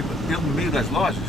aqui pelo meio das lojas.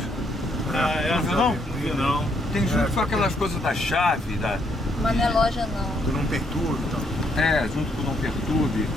Ah, é, Não viu, não? Não vi, não. Tem junto É, com aquelas coisas da chave, da, Mas não é loja não. Tu não perturba e tal. é, junto com o Não Perturbe.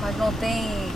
Mas não tem.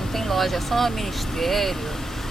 Não tem loja, é só ministério,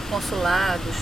consulados.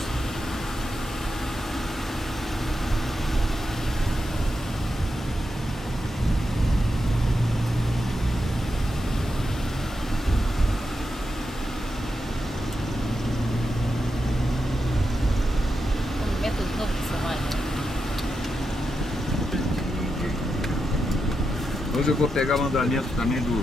Hoje eu vou pegar o andamento também do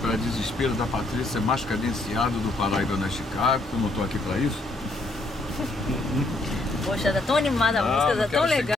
para desespero da Patrícia mais cadenciado do Paraíba Chicago, que eu não estou aqui para isso. Poxa, tá tão animada a Ah, música, tá tão legal.